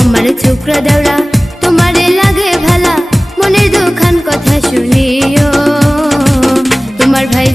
আমার ছোকরা দেওরা তোমারে লাগে ভালা, মনের কথা শুনিও। তোমার ভাই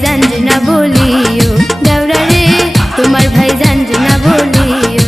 বলিও, দেওরা রে, তোমার ভাই বলিও।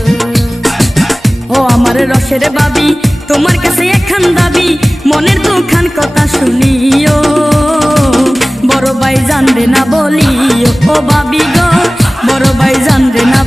ও আমার রসের বাবি, তোমার কাছে একখান দাবি, মনের দুখান কথা শুনিও। বড় ভাই জানবে না বলিও, ও বাবি গো, বড় ভাই জানবে না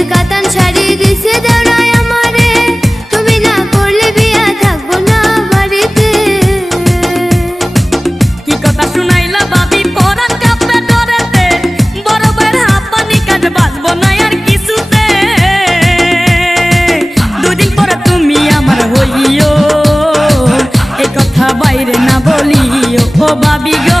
ও বাবি গো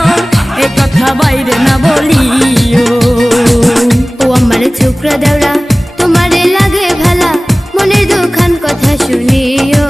এ কথা বাইরে না বলিও। ও আমার ছোকরা দেওরা তোমারে লাগে ভালা মনের দুখান কথা শুনিও।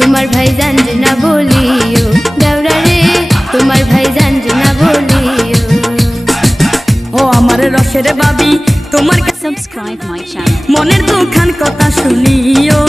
তোমার ভাই জানছে না বলিও দেওরা রে তোমার ভাই জানছে না বলিও। ও আমার রসের বাবি তোমার Subscribe my channel. মনের দুখান কথা শুনিও।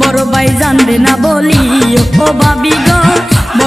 বড় ভাই জানবে না বলিও ও বাবি গো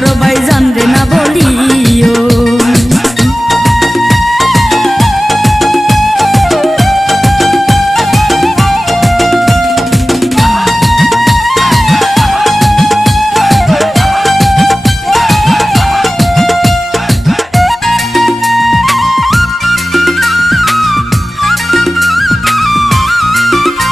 বড় ভাই জানবে না বলিও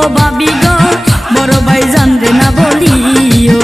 ও বাবি গো বড় ভাই জানবে না বলিও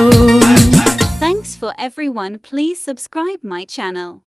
Thanks for everyone. Please subscribe my channel.